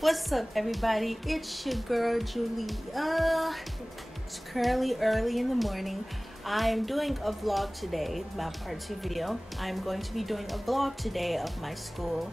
What's up, everybody? It's your girl Julia. Uh, it's currently early in the morning. I'm doing a vlog today, my part two video. I'm going to be doing a vlog today of my school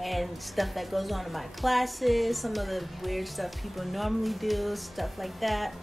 and stuff that goes on in my classes, some of the weird stuff people normally do, stuff like that.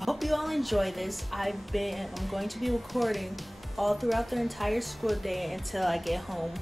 I hope you all enjoy this. I've been, I'm going to be recording all throughout the entire school day until I get home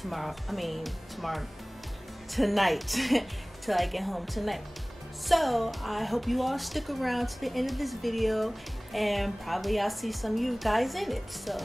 tomorrow. I mean, tomorrow, tonight, I get home tonight. So I hope you all stick around to the end of this video and probably I'll see some of you guys in it. So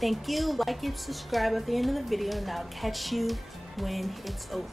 thank you, like and subscribe at the end of the video and I'll catch you when it's over.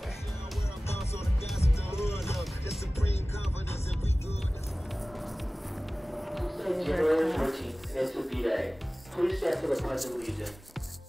January 14th, SOB Day. Please stand the Pledge of Allegiance.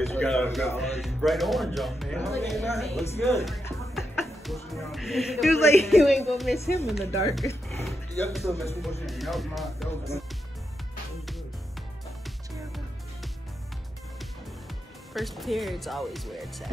Because you got, got bright orange on, man. Looks good. He was like, you ain't gonna miss him in the dark. Yep, so Miss Bush, that was my, that was First period's always where it's at.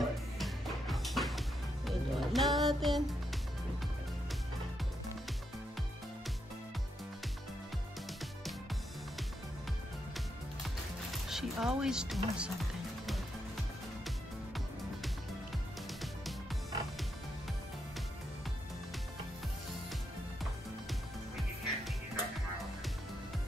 Ain't doing nothing. She always doing something.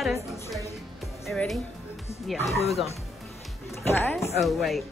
Rada. You ready? Yeah, where we going? Class? Oh, wait.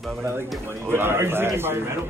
When I like get money. Are you thinking environmental?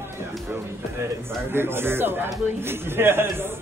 so ugly. Yes.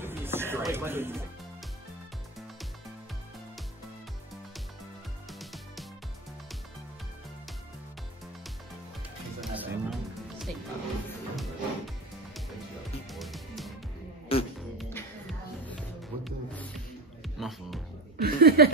Already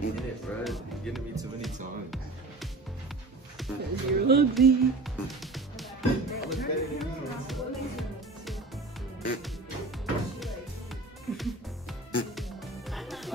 hit it, bro. You're getting me too many times. You're ugly.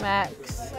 Max.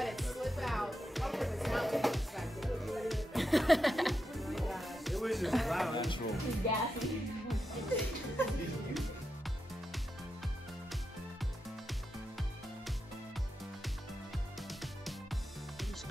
It was just loud.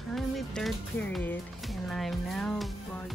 Currently third period, and I'm now vlogging.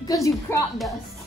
Because you cropped us.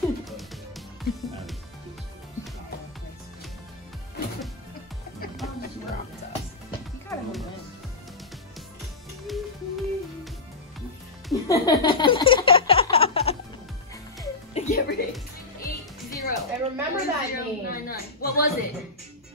Get ready. Eight zero. And remember that Zero, name. nine, nine. What was it?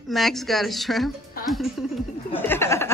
Max got a shrimp. Huh?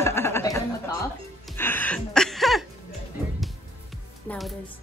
Now it is.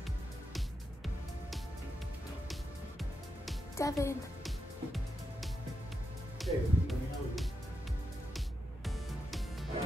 Devin.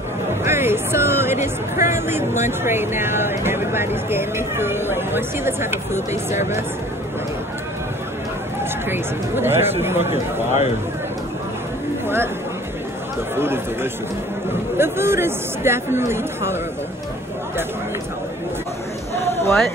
Alright, so it is currently lunch right now, and everybody's getting their food. Like, you want to see the type of food they serve us? It's crazy. What is That your fucking fire. What? The food is delicious. The food is definitely tolerable. Definitely tolerable. What?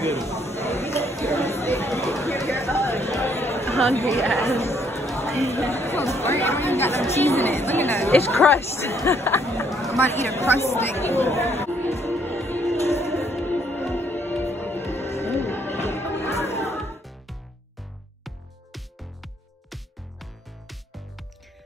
Hungry ass. I don't even got no cheese in it. Look at that. It's crust. I'm about to eat a crust stick.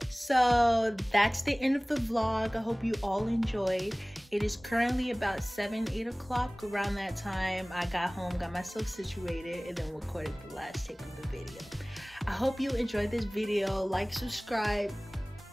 So that's the end of the vlog. I hope you all enjoyed. It is currently about 7, 8 o'clock. Around that time, I got home, got myself situated, and then recorded the last take of the video. I hope you enjoyed this video. Like, subscribe,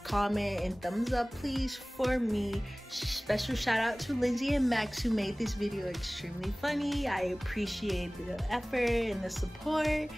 comment, and thumbs up, please, for me. Special shout out to Lindsay and Max who made this video extremely funny. I appreciate the effort and the support.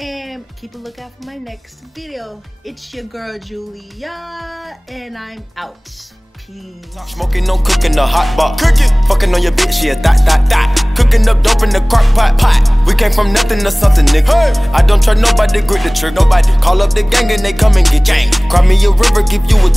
And keep a lookout for my next video. It's your girl Julia, and I'm out. Peace. Smoking, no cooking the hot pot. Cooking, fucking on your bitch, yeah, that, that, that. Cooking up dope in the crock pot, pot. We came from nothing to something, nigga. Hey. I don't trust nobody, grip the trick, nobody. Call up the gang and they come and get gang. Cry me a river, give you a.